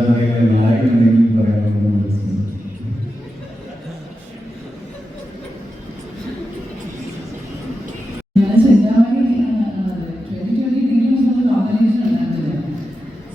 നായകൻ എന്തെങ്കിലും പറയാമെന്ന് നമ്മൾ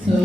സോ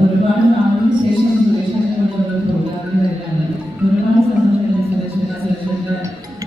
ഒരുപാട് നാളുകൾക്ക് ശേഷം സുരേഷിനുള്ള ഒരു പ്രോഗ്രാമിൽ വരികയാണ് ഒരുപാട് സന്തോഷമുണ്ട് സുരേഷിന്റെ സുരേഷിന്റെ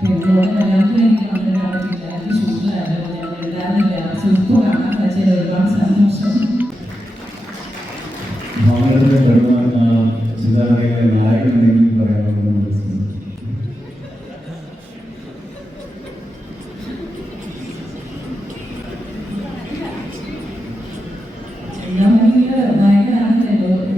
പിന്നെ കല്യാണത്തിൽ എനിക്ക് പറ്റില്ല എനിക്ക് ഷൂട്ടിലായിരുന്നു ഞാൻ ഉണ്ടായിരുന്നില്ല സോ ഇപ്പോൾ കാണാൻ പറ്റിയത് ഒരുപാട് സന്തോഷം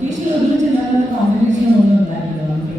ലൊക്കേഷനിൽ ഒരുമിച്ച് ഉണ്ടാകുന്ന കോമ്പിനേഷൻ ഒന്നും ഉണ്ടായില്ല നമുക്ക്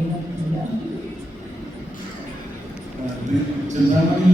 ചിന്താമണി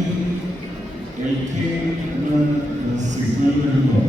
എൽ കെ എന്ന സിഗ്നൽ വരുമ്പോൾ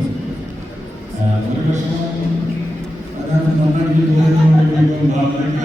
ഒരു വർഷം അതിനകത്ത് നന്നായി പോകുന്നതുകൊണ്ട് ഭാഗത്തേക്ക്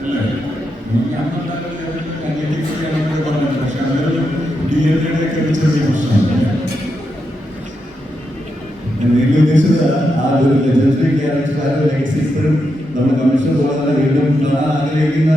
അല്ലേ ഞാൻ അനലിറ്റിക്സ് പറഞ്ഞത് പക്ഷെ അത് ഡി എൻ എയുടെ ഒക്കെ ചെറിയ പ്രശ്നമാണ് എനിക്ക് ഉദ്ദേശിച്ചത് ആ ഒരു ലെജൻഡറി ക്യാരക്ടർ ആ ഒരു ലെഗസി ഇപ്പോഴും നമ്മുടെ കമ്മീഷൻ പോലെ വീണ്ടും കാണാൻ ആഗ്രഹിക്കുന്ന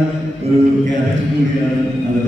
ഒരു ക്യാരക്ടർ കൂടിയാണ് അത്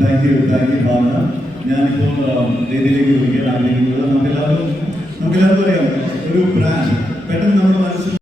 thank you thank you Bhavana. ഞാനിപ്പോൾ രീതിയിലേക്ക് വിളിക്കാൻ ആഗ്രഹിക്കുന്നത് നമുക്കെല്ലാവർക്കും നമുക്കെല്ലാവർക്കും അറിയാം ഒരു ബ്രാൻഡ് പെട്ടെന്ന് നമ്മുടെ മനസ്സിൽ